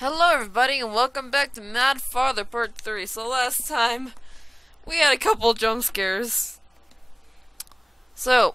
Hello everybody and welcome back to Mad Father Part 3. So last time, we had a couple jump scares. So,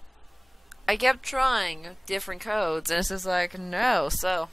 I kept trying different codes and it's just like, no. So,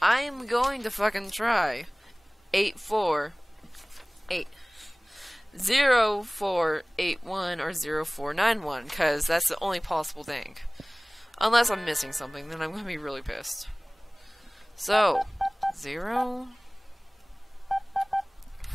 I'm going to fucking try 848 0481 or 0491 because that's the only possible thing. Unless I'm missing something, then I'm going to be really pissed. So, zero,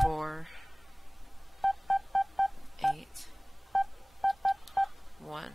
four, eight, one.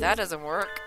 That doesn't work.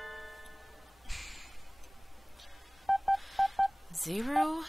Zero,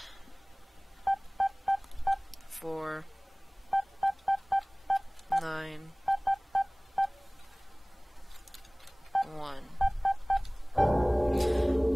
four, nine, one.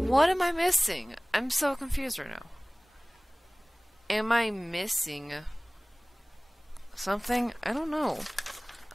What am I missing? I'm so confused right now. Am I missing something? I don't know.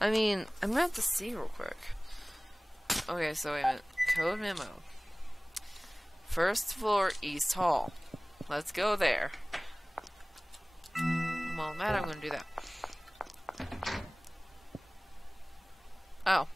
I mean, I'm gonna have to see real quick. Okay, so wait a minute. Code memo. First floor, East Hall. Let's go there. Well, Matt, I'm gonna do that. Oh.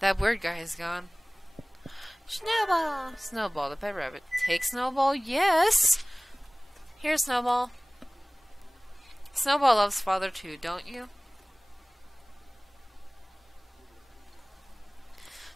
That weird guy is gone. Snowball! Snowball, the pet rabbit. Take Snowball? Yes! Here, Snowball. Snowball loves father too, don't you?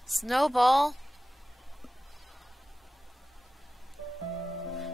Snowball?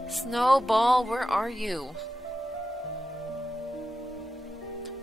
Snowball, where are you?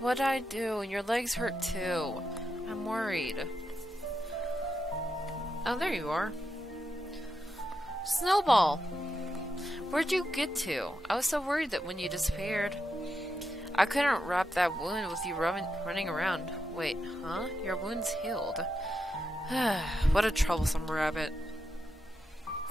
What'd I do? And your legs hurt too. I'm worried. Oh, there you are. Snowball! Where'd you get to? I was so worried that when you disappeared. I couldn't wrap that wound with you running around. Wait, huh? Your wound's healed. what a troublesome rabbit.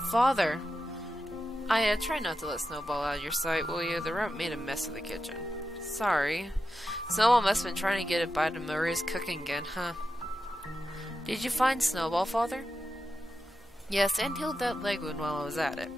Father! I uh, try not to let Snowball out of your sight, will you? The rabbit made a mess of the kitchen. Sorry. Snowball must have been trying to get a bite of Maria's cooking again, huh? Did you find Snowball, Father? Yes, and healed that leg wound while I was at it.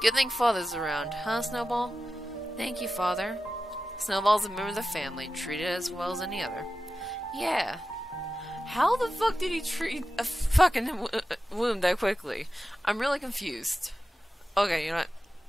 Good thing Father's around, huh, Snowball? Thank you, Father. Snowball's a member of the family, treated as well as any other. Yeah. How the fuck did he treat a fucking wound that quickly? I'm really confused. Okay, you know what?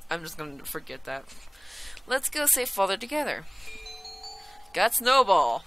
I'm just gonna forget that. Let's go save Father together. Got Snowball.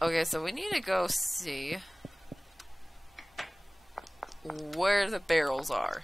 Okay, so we need to go see where the barrels are.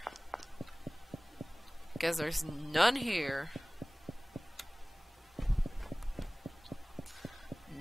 Because there's none here.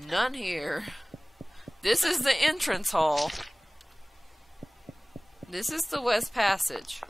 None here. This is the entrance hall. This is the West Passage.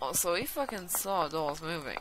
Also, so he fucking saw dolls moving.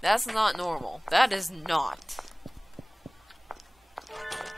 That's not normal. That is not.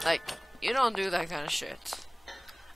Like, you don't do that kind of shit.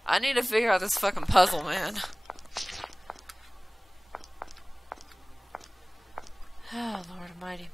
I need to figure out this fucking puzzle, man. Oh, Lord Almighty.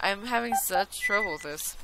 I'm having such trouble with this.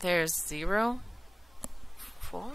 There's zero, four.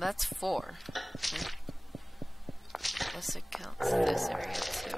That's four. Hmm. Unless it counts this area too.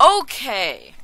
Okay!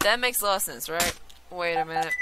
That makes a lot of sense, right? Wait a minute.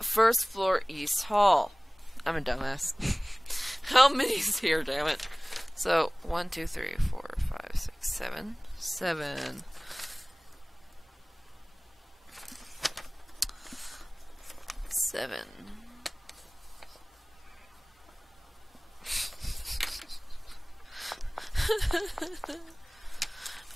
First floor East Hall. I'm a dumbass. How many is here, damn it? So, one, two, three, four, five, six, seven. Seven. Seven.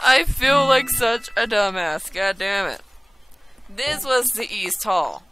I feel like such a dumbass. God damn it. This was the East Hall.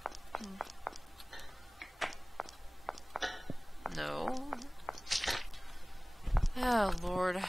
No. Oh, Lord.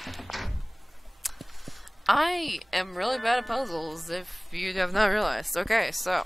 I am really bad at puzzles, if you have not realized. Okay, so.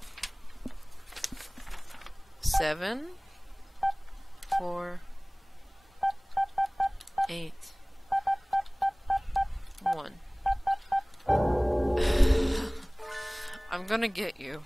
Seven, four, eight, one. I'm gonna get you.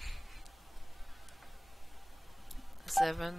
Seven,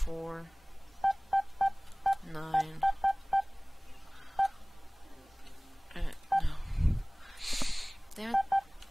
four, nine. Uh, no. Damn it.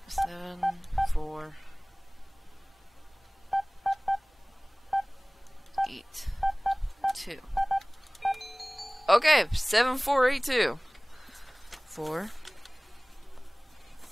Seven, four, eight, two. Okay, seven, four, eight, two. Four,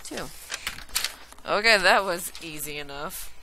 two. Okay, that was easy enough.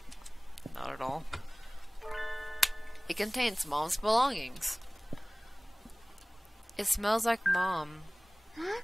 Not at all. It contains mom's belongings. It smells like mom. Huh?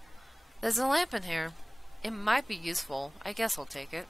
There's a lamp in here. It might be useful. I guess I'll take it.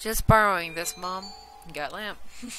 Just borrowing this, mom. Got lamp.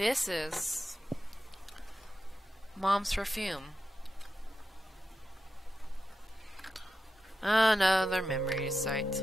this is mom's perfume. Another memory site.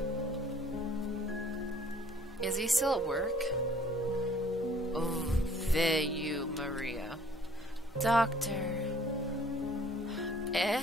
Is he still at work? Oh, there you, Maria. Doctor. Eh?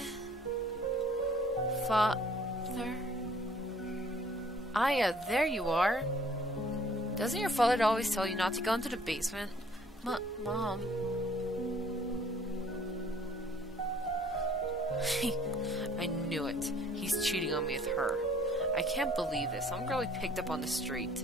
Father? Aya, there you are. Doesn't your father always tell you not to go into the basement? M Mom. I knew it. He's cheating on me with her. I can't believe this. Some girl he picked up on the street.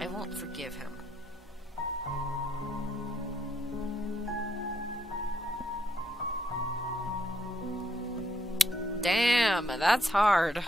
I won't forgive him. Damn, that's hard.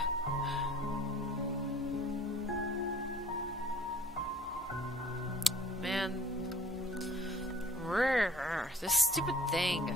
This stupid thing.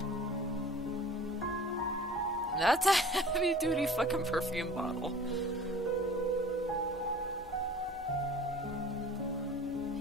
That's a heavy duty fucking perfume bottle.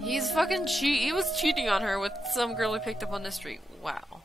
He's fucking cheat. He was cheating on her with some girl he picked up on the street. Wow.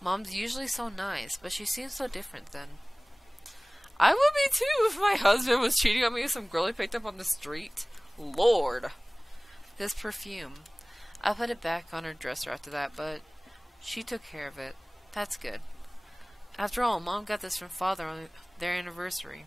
Mom's usually so nice, but she seems so different then. I would be too if my husband was cheating on me with some girl he picked up on the street. Lord. This perfume. I put it back on her dresser after that, but she took care of it. That's good. After all, Mom got this from Father on their anniversary.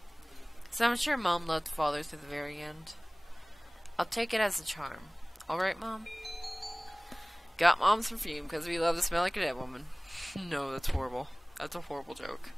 So I'm sure Mom loved Father to the very end. I'll take it as a charm. Alright, Mom? Got Mom's perfume because we love to smell like a dead woman. no, that's horrible. That's a horrible joke.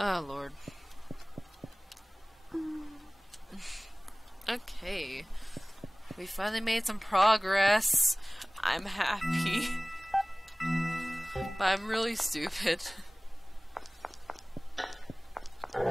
Oh, Lord. okay. We finally made some progress. I'm happy. but I'm really stupid. Uh.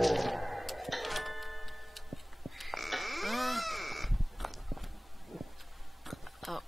Oh.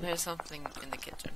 There's something in the kitchen.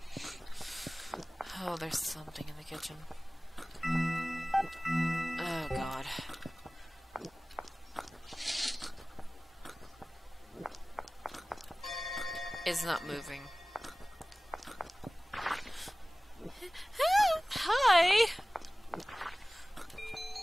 Oh, there's something in the kitchen. It's not moving. Hi!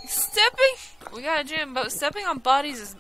Stepping? We got a gym, but stepping on bodies is...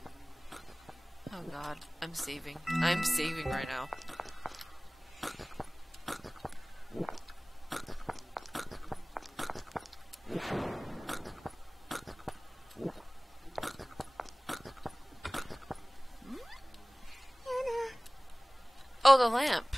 Oh god, I'm saving. I'm saving right now. Oh, the lamp.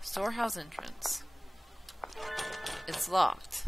Storehouse entrance. It's locked.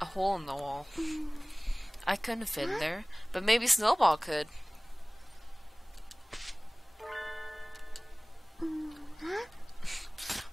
A hole in the wall. I couldn't fit in there, but maybe Snowball could.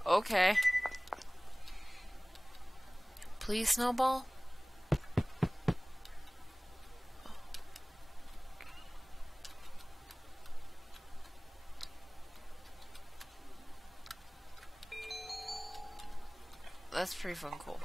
okay. Please, Snowball? That's pretty fun cool.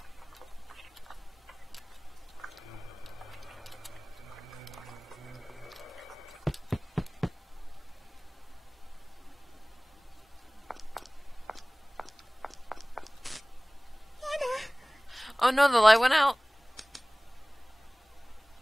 Oh no, the light went out.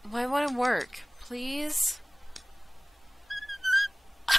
Why won't it work? Please?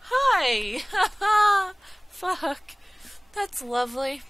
Hi! Fuck. That's lovely.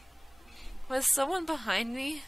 Was someone behind me?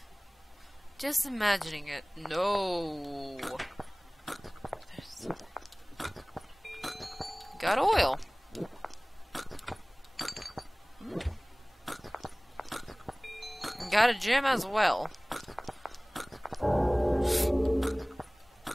Just imagining it. No. Got oil. Hmm. Got a gem as well.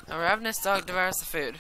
A ravenous dog devours the food.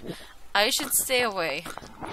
I should stay away.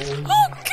oh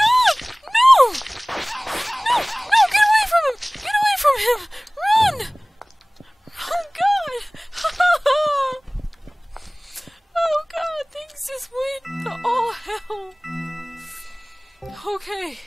Okay.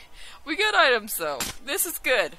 We got items though. This is good.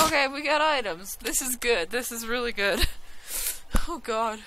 Okay, we got items. This is good. This is really good. Oh god.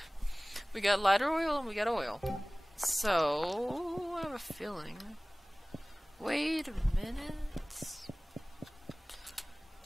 We got lighter oil and we got oil. So, I have a feeling. Wait a minute.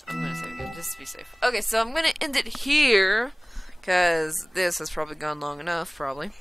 I'm gonna save again, just to be safe. Okay, so I'm gonna end it here, because this has probably gone long enough, probably.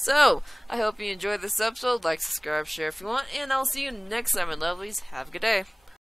So, I hope you enjoyed this episode. Like, subscribe, share if you want, and I'll see you next time, my lovelies. Have a good day.